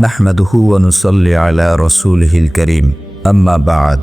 নাহমাদুহু অনুসল্লি আলা রসুলহিল করিম। আম্মা বাদ।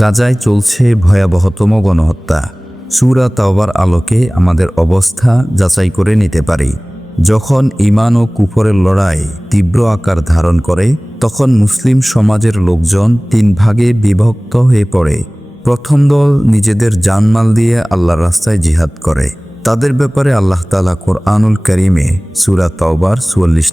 গাজায় চলছে ভয়াবহতম গণহত্যা। সুরা তাওবার আলোকে আমাদের অবস্থা যাচাই করে নিতে পারি। যখন ইমান ও কুফরের লড়াই তীব্র আকার ধারণ করে, তখন মুসলিম সমাজের লোকজন তিন ভাগে বিভক্ত হয়ে পড়ে। প্রথম দল নিজেদের জানমাল দিয়ে আল্লাহর রাস্তায় জিহাদ করে। তাদের ব্যাপারে আল্লাহ তালা কোরআনুল করিমে সুরা তওবার চুয়াল্লিশ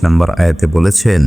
নম্বর আয়াতে বলেছেন,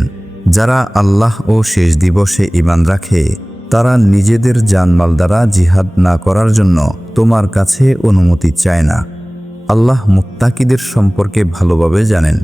যারা আল্লাহ ও শেষ দিবসে ইমান রাখে, তারা নিজেদের জানমাল দ্বারা জিহাদ না করার জন্য তোমার কাছে অনুমতি চায় না। আল্লাহ মুত্তাকিদের সম্পর্কে ভালোভাবে জানেন।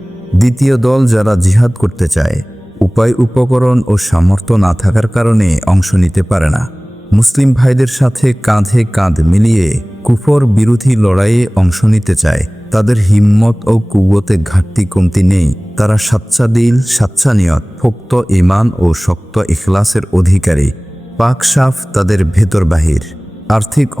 দ্বিতীয় দল যারা জিহাদ করতে চায়, উপায়, উপকরণ ও সামর্থ্য না থাকার কারণে অংশ নিতে পারে না। মুসলিম ভাইদের সাথে কাঁধে কাঁধ মিলিয়ে কুফর বিরোধী লড়াইয়ে অংশ নিতে চায়। তাদের হিম্মত ও কুব্বতে ঘাটতি কমতি নেই। তারা সাচ্চা দিল সাচ্চা নিয়ত, পোক্ত ইমান ও শক্ত ইখলাসের অধিকারী। পাক সাফ তাদের ভেতর বাহির। আর্থিক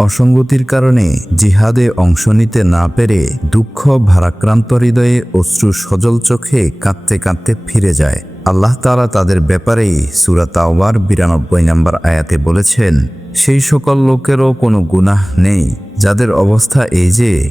অসঙ্গতির কারণে জিহাদে অংশ নিতে না পেরে দুঃখ, ভারাক্রান্ত হৃদয়ে অশ্রু সজল চোখে কাঁদতে কাঁদতে ফিরে যায়। আল্লাহ তাআলা তাদের ব্যাপারেই সুরা তাওবার বিরানব্বই নম্বর আয়াতে বলেছেন, সেই সকল লোকেরও কোনো গুনাহ নেই। যাদের অবস্থা এই যে,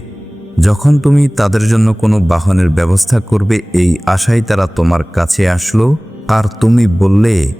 যখন তুমি তাদের জন্য কোনো বাহনের ব্যবস্থা করবে, এই আশায় তারা তোমার কাছে আসলো। আর তুমি বললে,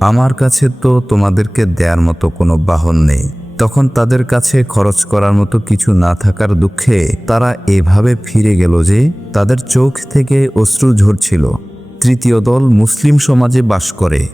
আমার কাছে তো তোমাদেরকে দেওয়ার মতো কোনো বাহন নেই তখন তাদের কাছে খরচ করার মতো কিছু না থাকার দুঃখে তারা এভাবে ফিরে গেল যে, তাদের চোখ থেকে অশ্রু ঝরছিল। তৃতীয় দল মুসলিম সমাজে বাস করে।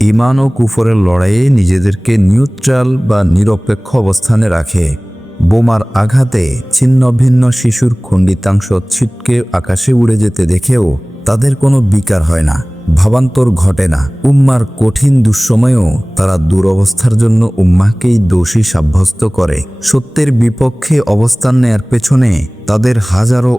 ইমান ও কুফরের লড়াইয়ে নিজেদেরকে নিউট্রাল বা নিরপেক্ষ অবস্থানে রাখে। বোমার আঘাতে ছিন্ন ভিন্ন শিশুর খণ্ডিতাংশ ছিটকে আকাশে উড়ে যেতে দেখেও তাদের কোনো বিকার হয় না। ভাবান্তর ঘটে না। উম্মার কঠিন দুঃসময়েও তারা দুরবস্থার জন্য উম্মাকেই দোষী সাব্যস্ত করে। সত্যের বিপক্ষে অবস্থান নেয়ার পেছনে তাদের হাজারো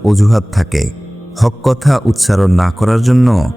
অজুহাত থাকে। হক কথা উচ্চারণ না করার জন্য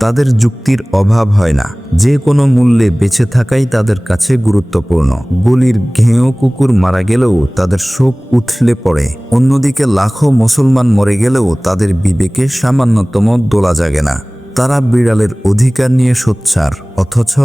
তাদের যুক্তির অভাব হয় না। যে কোনো মূল্যে বেঁচে থাকাই তাদের কাছে গুরুত্বপূর্ণ। গলির ঘেঁয়ো কুকুর মারা গেলেও তাদের শোক উথলে পড়ে। অন্যদিকে লাখো মুসলমান মরে গেলেও তাদের বিবেকে সামান্যতম দোলা জাগে না। তারা বিড়ালের অধিকার নিয়ে সোচ্চার, অথচ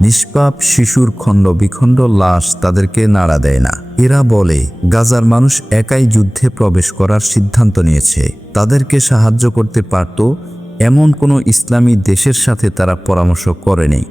নিষ্পাপ শিশুর খণ্ড বিখণ্ড লাশ তাদেরকে নাড়া দেয় না। এরা বলে, গাজার মানুষ একাই যুদ্ধে প্রবেশ করার সিদ্ধান্ত নিয়েছে। তাদেরকে সাহায্য করতে পারত এমন কোনো ইসলামী দেশের সাথে তারা পরামর্শ করেনি।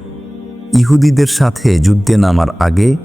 ইহুদিদের সাথে যুদ্ধে নামার আগে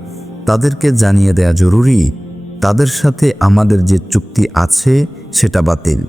তাদেরকে জানিয়ে দেয়া জরুরি, তাদের সাথে আমাদের যে চুক্তি আছে সেটা বাতিল।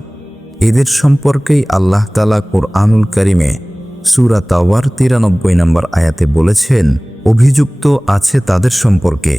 এদের সম্পর্কেই আল্লাহ তালা কোরআনুল করিমে সুরা তাওয়ার তিরানব্বই নম্বর আয়াতে বলেছেন, অভিযুক্ত আছে তাদের সম্পর্কে।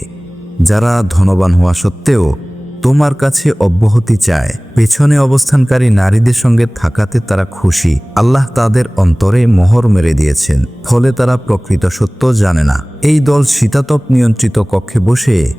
যারা ধনবান হওয়া সত্ত্বেও তোমার কাছে অব্যাহতি চায়। পেছনে অবস্থানকারী নারীদের সঙ্গে থাকাতে তারা খুশি। আল্লাহ তাদের অন্তরে মোহর মেরে দিয়েছেন। ফলে তারা প্রকৃত সত্য জানে না। এই দল শীতাতপ নিয়ন্ত্রিত কক্ষে বসে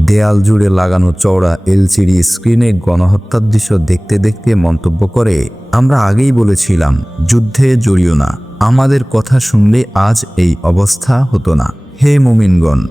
দেয়াল জুড়ে লাগানো চওড়া এলসিডি স্ক্রিনে গণহত্যার দৃশ্য দেখতে দেখতে মন্তব্য করে, আমরা আগেই বলেছিলাম, যুদ্ধে জড়িও না। আমাদের কথা শুনলে আজ এই অবস্থা হতো না। হে মোমিনগণ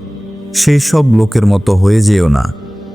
সেই সব লোকের মতো হয়ে যেও না,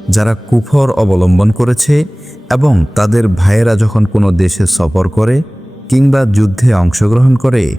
যারা কুফর অবলম্বন করেছে এবং তাদের ভাইয়েরা যখন কোনো দেশে সফর করে কিংবা যুদ্ধে অংশগ্রহণ করে,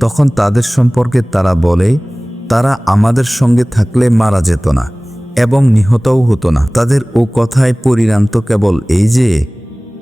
তখন তাদের সম্পর্কে তারা বলে, তারা আমাদের সঙ্গে থাকলে মারা যেত না এবং নিহতও হতো না। তাদের ও কথায় পরিণান্ত কেবল এই যে,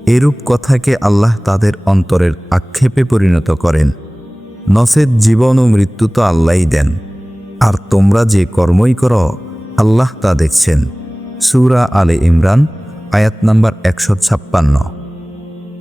এরূপ কথাকে আল্লাহ তাদের অন্তরের আক্ষেপে পরিণত করেন। নসেদ জীবন ও মৃত্যু তো আল্লাহই দেন। আর তোমরা যে কর্মই করো, আল্লাহ তা দেখছেন। সুরা আলে ইমরান, আয়াত নাম্বার একশো ছাপ্পান্ন।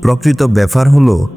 প্রকৃত ব্যাপার হলো,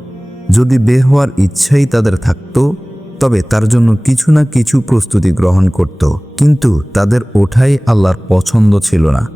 যদি বে হওয়ার ইচ্ছাই তাদের থাকতো, তবে তার জন্য কিছু না কিছু প্রস্তুতি গ্রহণ করত। কিন্তু তাদের ওঠাই আল্লাহর পছন্দ ছিল না।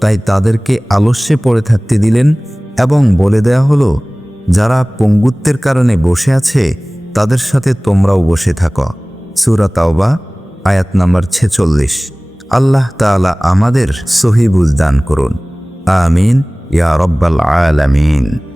তাই তাদেরকে আলস্যে পড়ে থাকতে দিলেন এবং বলে দেয়া হলো, যারা পঙ্গুত্বের কারণে বসে আছে তাদের সাথে তোমরাও বসে থাকো। সুরা তাওবা, আয়াত নাম্বার ছেচল্লিশ। আল্লাহ তালা আমাদের সহিবুল দান করুন। আমিন। ইয়া রব্বাল আলামিন।